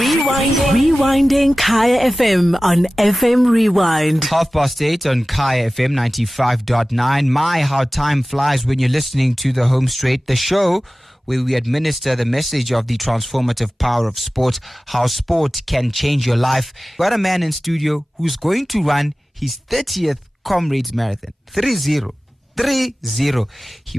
Rewinding. Rewinding Kaya FM on FM Rewind. Half past eight on Kaya FM 95.9. My, how time flies when you're listening to the Home Straight, the show where we administer the message of the transformative power of sport, how sport can change your life. Got a man in studio who's going to run his 30th Comrades Marathon. 3 0. 3 0. He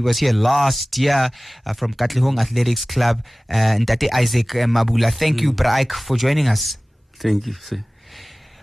was here last year uh, from Katlehong Athletics Club. Uh, Ntate Isaac uh, Mabula. Thank you, Bra Ike, for joining us. Thank you, sir.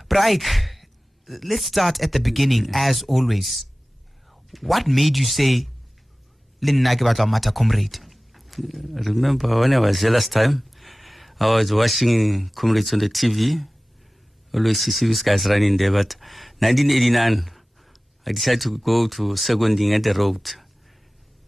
Bra Ike, let's start at the beginning, as always. What made you say, Linnake batla mata comrade? I remember when I was here last time, I was watching comrades on the TV. Always see these guys running there. But 1989, I decided to go to Seconding at the road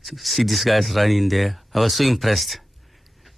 to see these guys running there. I was so impressed.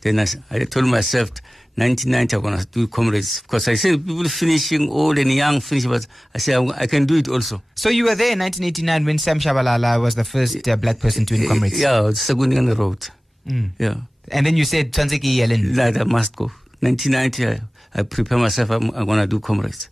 Then I, I told myself, 1990, I'm going to do comrades. Because I see people finishing old and young finish, but I say I, can do it also. So you were there in 1989 when Sam Tshabalala was the first uh, black person to win comrades? Yeah, Seconding on the road. Mm. Yeah. And then you said, Tanzeki Yellen. Like I must go. 1990, I, I prepare myself, I'm, I'm going to do comrades.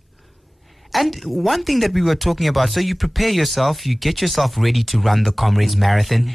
And one thing that we were talking about, so you prepare yourself, you get yourself ready to run the Comrades Marathon. Mm-hmm.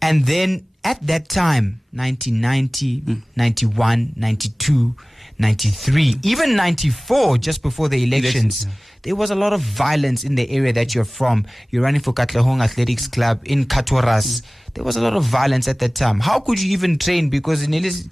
And then at that time, 1990, 91, 92, 93, even 94, just before the elections, there was a lot of violence in the area that you're from. You're running for Katlehong Athletics Club in Kathorus. There was a lot of violence at that time. How could you even train? Because in Elis,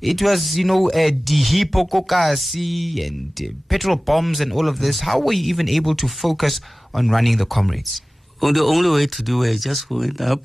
it was, you know, uh, dihipokokasi and uh, petrol bombs and all of this. How were you even able to focus on running the comrades? Well, the only way to do it is just going up,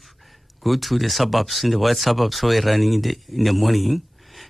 go to the suburbs, in the white suburbs where running in the, in the morning.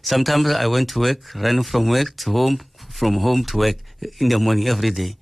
Sometimes I went to work, running from work to home, from home to work in the morning every day,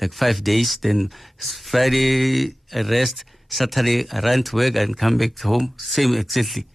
like five days. Then Friday I rest, Saturday I run to work and come back home, same exactly.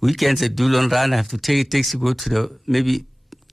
Weekends I do long run, I have to take a taxi, go to the maybe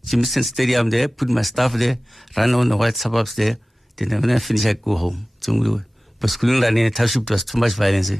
Germiston Stadium there, put my stuff there, run on the white suburbs there. Then when I finish, I go home. But schooling running in a township was too much violence.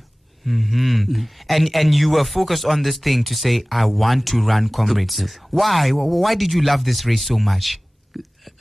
Mm-hmm. And and you were focused on this thing to say, I want to run comrades. Yes. Why? Why did you love this race so much?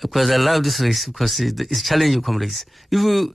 because I love this race because it's challenging comrades. If you,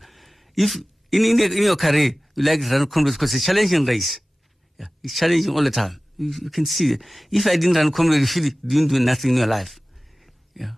if in, in, in your career you like to run comrades because it's a challenging race, yeah, it's challenging all the time. You, you can see it. If I didn't run comrades, you feel you didn't do nothing in your life. Yeah.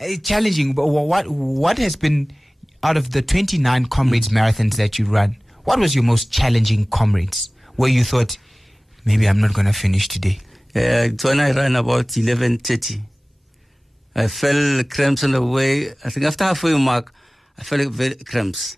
Uh, challenging, but wh- what what has been out of the 29 comrades marathons that you run? What was your most challenging comrades where you thought maybe I'm not going to finish today? Uh, when I ran about 11.30. I felt cramps on the way. I think after halfway mark, I felt very cramps.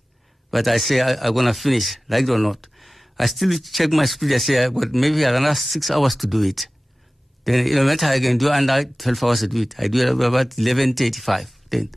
But I say I, I'm going to finish, like it or not. I still check my speed. I say, but maybe I have six hours to do it. Then no matter I can do under 12 hours to do it. I do it about 11.35. Then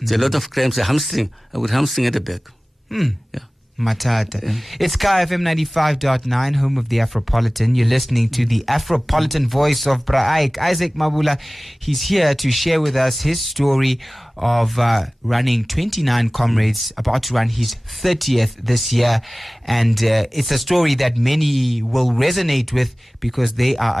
it's a lot of cramps, a hamstring. I would hamstring at the back. Hmm. Yeah. Matata. It's Kaya FM 95.9, home of the Afropolitan. You're listening to the Afropolitan voice of Braik. Isaac Mabula, he's here to share with us his story of uh, running 29 comrades, about to run his 30th this year. And uh, it's a story that many will resonate with because they are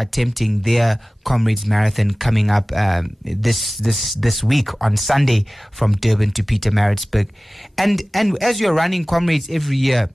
attempting their comrades marathon coming up um, this this this week on Sunday from Durban to Pietermaritzburg. And and as you're running comrades every year,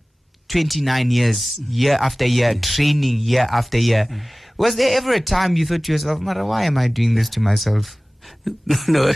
29 years, year after year, training year after year. Was there ever a time you thought to yourself, Mara, why am I doing this to myself? no, no,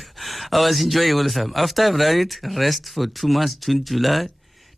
I was enjoying all the time. After I've run it, rest for two months, June, July.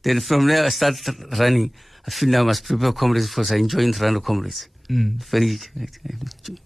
Then from there, I started running. I feel now I must prepare comrades because I enjoy running comrades. Mm. Very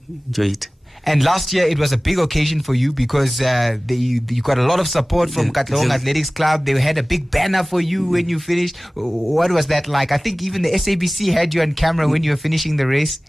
enjoy it. And last year it was a big occasion for you because uh, they, you got a lot of support from Yeah, Katlehong yeah. Athletics Club. They had a big banner for you when you finished. What was that like? I think even the SABC had you on camera when you were finishing the race.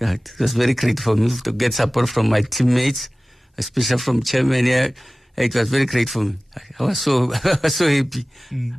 Yeah, it was very great for me to get support from my teammates, especially from chairman here. It was very great for me. I was so I was so happy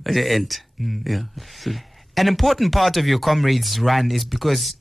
at the end. Yeah. So, An important part of your comrades run is because,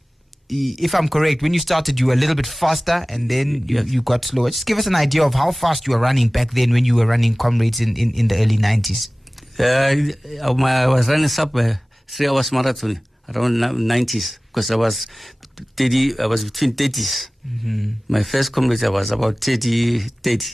if I'm correct, when you started, you were a little bit faster and then you, Yes. you got slower. Just give us an idea of how fast you were running back then when you were running comrades in, in, in the early 90s. uh, I was running sub uh, three hours marathon around nineties because I was 30, I was between 30s. Mm-hmm. My first comrade, I was about 30, 30.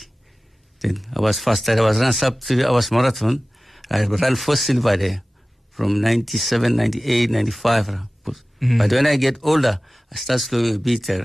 Then I was faster. I was run sub three hours marathon. I ran for silver there from 97, 98, 95. Mhm. But when I get older, I start slowing a bit. Uh,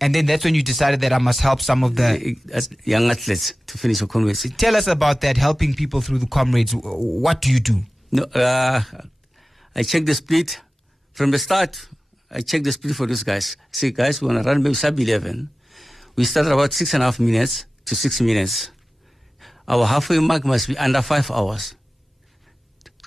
And then that's when you decided that I must help some of the. young athletes to finish a comrades. Tell us about that, helping people through the comrades. What do you do? No, uh, I check the split from the start. I check the split for those guys. I Say, guys, we want to run maybe sub 11. We start about six and a half minutes to six minutes. Our halfway mark must be under five hours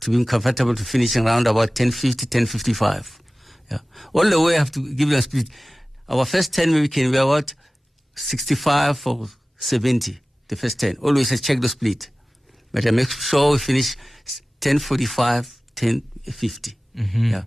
to be comfortable to finishing around about 10.50, 10.55. Yeah. All the way I have to give them split. Our first 10 maybe can be about 65 or 70, the first 10. Always I check the split. But I make sure we finish 10.45, 10.50. Mhm. Yeah.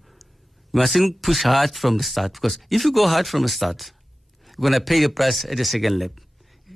You mustn't push hard from the start because if you go hard from the start, you're going to pay the price at the second lap.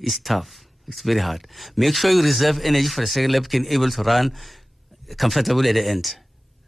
It's tough. It's very hard. Make sure you reserve energy for the second lap, can able to run comfortable at the end.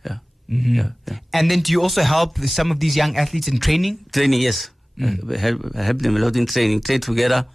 Yeah. Mhm. Yeah, yeah. And then do you also help some of these young athletes in training? Training, yes. Mm. Uh, help, help them a lot in training. Train together.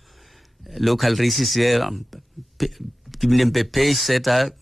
Local races here. Um, giving them a pace setter.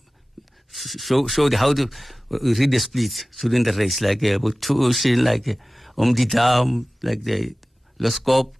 Show, show how to read the split during the race, like uh, two ocean, like uh, Om die Dam, like the Loskop.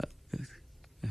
Uh,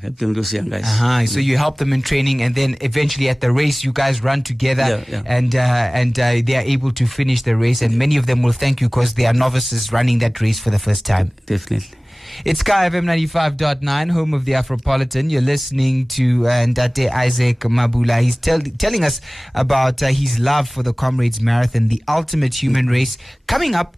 help them, those young guys. Uh-huh. So you help them in training, and then eventually at the race, you guys run together, Yeah, yeah. and uh, and uh, they are able to finish the race. And many of them will thank you because they are novices running that race for the first time. Definitely. It's Kaya FM 95.9, home of the Afropolitan. You're listening to uh, Ntate Isaac Mabula. He's tell, telling us about uh, his love for the Comrades Marathon, the ultimate human race, coming up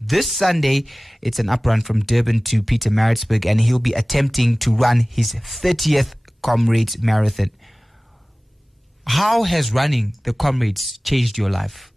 this Sunday. It's an uprun from Durban to Pietermaritzburg, and he'll be attempting to run his 30th Comrades Marathon. How has running the Comrades changed your life?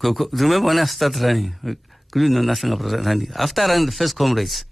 Remember when I started running? Couldn't know nothing about running. After I ran the first comrades,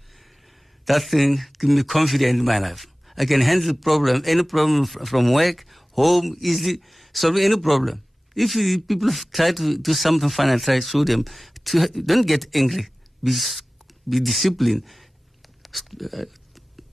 that thing gave me confidence in my life. I can handle problem, any problem from work, home, easily solve any problem. If people try to do something fun I try to show them, to, don't get angry. Be, be disciplined. Uh,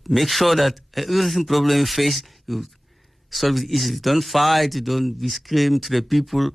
make sure that everything problem you face, you solve it easily. Don't fight. Don't be scream to the people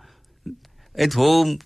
at home.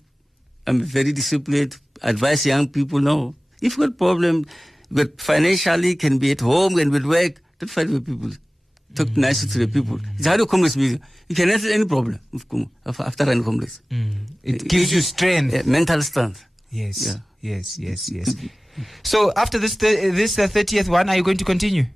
I'm very disciplined. Advise young people no. If you got problem, but financially can be at home and with work, don't fight with people. Talk nicely to the people. It's how to music. You can answer any problem after running comrades. It gives you strength. Yeah, mental strength. Yes, Yeah. yes, yes, yes. So after this th- this uh, 30th one, are you going to continue?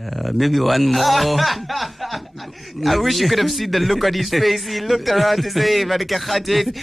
Uh, maybe one more. I wish you could have seen the look on his face. He looked around to say, it."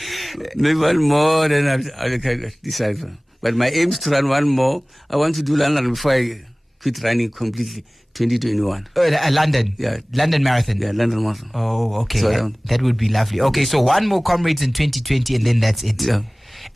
maybe one more, then I'll, I'll decide. But my aim is to run one more. I want to do London before I quit running completely. 2021. Uh, uh, London. Yeah. London Marathon. Yeah, London Marathon. Oh, okay. So, that, that would be lovely. Okay, so one more comrades in 2020, and then that's it. Yeah.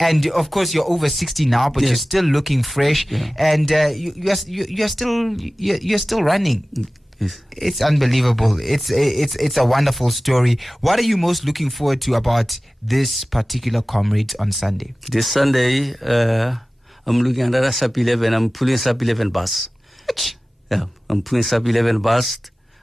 And of course, you're over 60 now, but Yeah. you're still looking fresh, Yeah. and uh, you, you're you, you're still you're, you're still running. Yes. It's unbelievable. It's it's it's a wonderful story. What are you most looking forward to about this particular comrade on Sunday? This Sunday, uh, I'm looking at another sub 11. I'm pulling sub 11 bus. Yeah, I'm pulling sub 11 bus.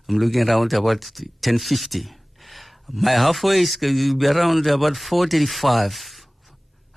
I'm looking around about 1050. My halfway is going to be around about 435,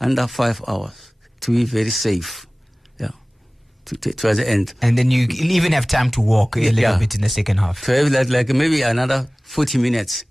under five hours, to be very safe. Yeah, to, to, towards the end. And then you even have time to walk a little Yeah. bit in the second half. To have like, like maybe another 40 minutes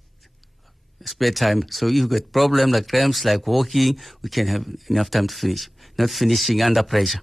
spare time. So if you got problem like cramps, like walking, we can have enough time to finish. Not finishing under pressure.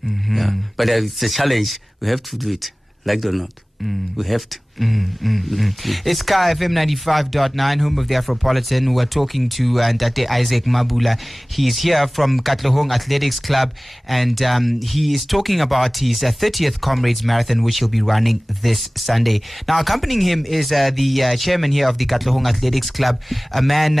Mhm. Yeah. But uh, it's a challenge. We have to do it, like it or not. Mm. We have to. Mm, mm, mm. It's Kaya FM 95.9, home of the Afropolitan. We're talking to uh, Ntate Isaac Mabula. He's here from Katlehong Athletics Club, and um, he is talking about his uh, 30th Comrades Marathon, which he'll be running this Sunday. Now, accompanying him is uh, the uh, chairman here of the Katlehong Athletics Club, a man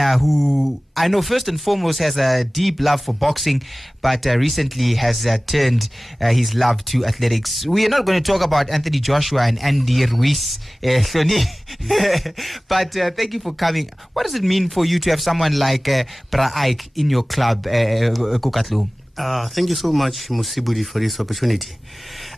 uh, who I know first and foremost has a deep love for boxing, but uh, recently has uh, turned his love to athletics. We are not going to talk about Anthony Joshua and Andy Ruiz, uh, but uh, thank you for coming. What does it mean for you to have someone like uh, Bra Ike in your club, uh, uh, Kukatlu? Uh, thank you so much, Musibudi, for this opportunity.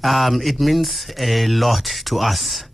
Um, it means a lot to us.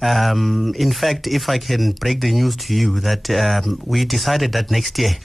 Um, in fact, if I can break the news to you, that um, we decided that next year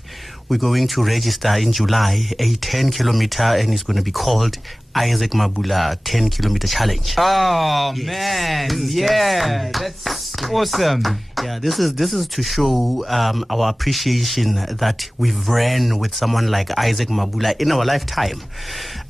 we're going to register in July a 10 kilometer, and it's going to be called Isaac Mabula 10 kilometer challenge. Oh Yes. man, yeah, that's awesome. Yeah, this is this is to show um, our appreciation that we've ran with someone like Isaac Mabula in our lifetime.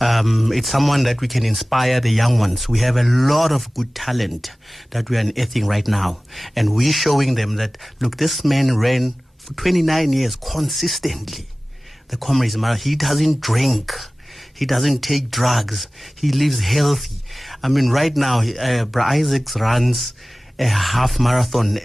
Um, it's someone that we can inspire the young ones. We have a lot of good talent that we are unearthing right now, and we're showing them that look, this man ran for 29 years consistently. The comrades, Mara, he doesn't drink. He doesn't take drugs. He lives healthy. I mean, right now, uh, Bra Isaacs runs a half marathon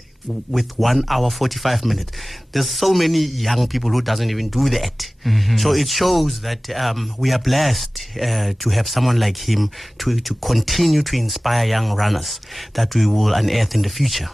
with one hour 45 minutes. There's so many young people who doesn't even do that. So it shows that um, we are blessed uh, to have someone like him to, to continue to inspire young runners that we will unearth in the future.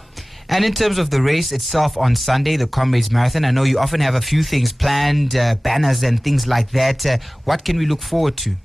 And in terms of the race itself on Sunday, the Comrades Marathon, I know you often have a few things planned, uh, banners and things like that. Uh, what can we look forward to?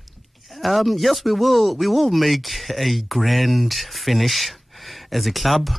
Um, yes, we will. We will make a grand finish as a club.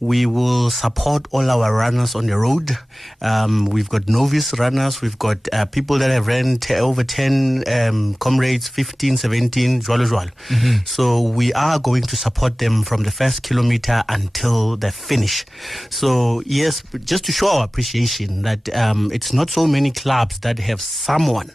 We will support all our runners on the road. Um, we've got novice runners. We've got uh, people that have ran t- over 10 um, comrades, 15, 17, jwalo jwalo. So we are going to support them from the first kilometer until the finish. So yes, just to show our appreciation that um, it's not so many clubs that have someone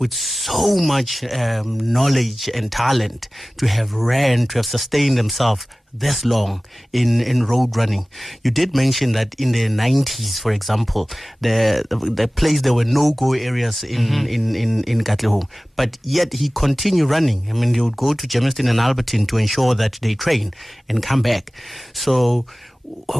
with so much um, knowledge and talent to have ran, to have sustained themselves this long in, in road running. You did mention that in the 90s, for example, the, the place there were no-go areas in, in, in, in Katlehong, but yet he continued running. I mean, he would go to Germiston and Alberton to ensure that they train and come back. So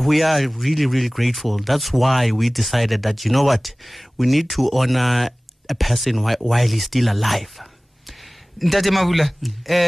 we are really, really grateful. That's why we decided that, you know what, we need to honor a person while, while he's still alive. Ntate Mabula,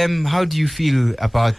um, how do you feel about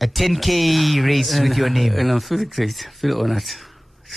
a 10K race with your name? And I'm feeling great, feel honored.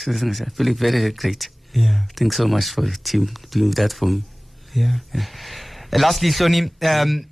I'm feeling very great. yeah, Thanks so much for the team doing that for me. yeah. Uh, lastly, Sony, um,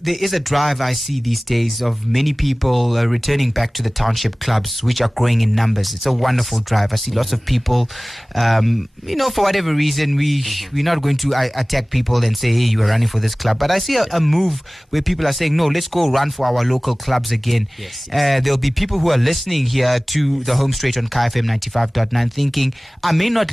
there is a drive I see these days of many people uh, returning back to the township clubs, which are growing in numbers. It's a wonderful drive. I see lots of people, um, you know, for whatever reason, we we're not going to uh, attack people and say, "Hey, you are running for this club." But I see a, a move where people are saying, "No, let's go run for our local clubs again." Yes, Uh, there'll be people who are listening here to the home straight on KFM 95.9 thinking, I may not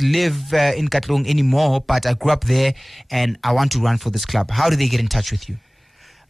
live uh, in Katlehong anymore, but I grew up there and I want to run for this club. How do they get in touch with you?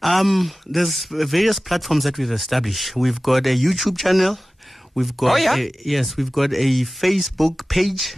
Um, there's various platforms that we've established. We've got a YouTube channel. We've got Oh, yeah? a, yes, we've got a Facebook page.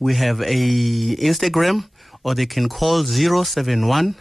We have a Instagram, or they can call 071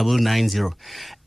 990.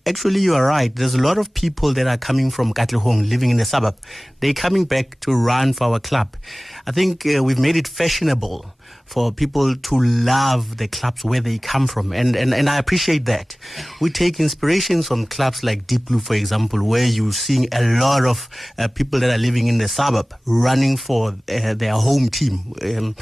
Actually, you are right. There's a lot of people that are coming from Katlehong, living in the suburb. They're coming back to run for our club. I think uh, we've made it fashionable for people to love the clubs where they come from. And, and, and I appreciate that. We take inspirations from clubs like Deep Blue, for example, where you're seeing a lot of uh, people that are living in the suburb running for uh, their home team. Um,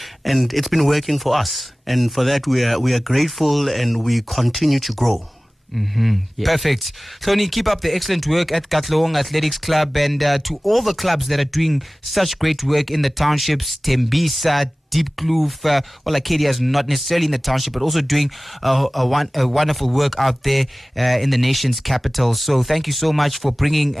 and it's been working for us. And for that, we are, we are grateful and we continue to grow. Mm-hmm. Perfect. Tony, keep up the excellent work at Katlehong Athletics Club and uh, to all the clubs that are doing such great work in the townships, Tembisa, Deep Kloof, uh, well, Acadia is not necessarily in the township, but also doing a, a, one, a wonderful work out there uh, in the nation's capital. So thank you so much for bringing uh,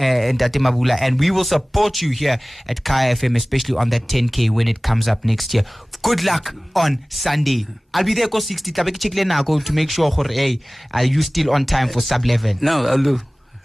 Ntate Mabula, and we will support you here at Kaya FM, especially on that 10K when it comes up next year. Good luck on Sunday. I'll be there ko 60 tlabe ke checkile nako to make sure gore hey, are you still on time for sub 11? No, I'll do.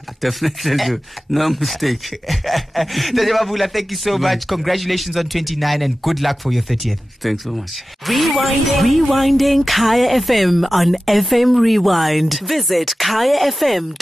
I definitely do. No mistake. Ntate thank you so mm. much. Congratulations on 29 and good luck for your 30th. Thanks so much. Rewinding. Rewinding Kaya FM on FM Rewind. Visit kayafm.co.za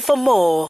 for more.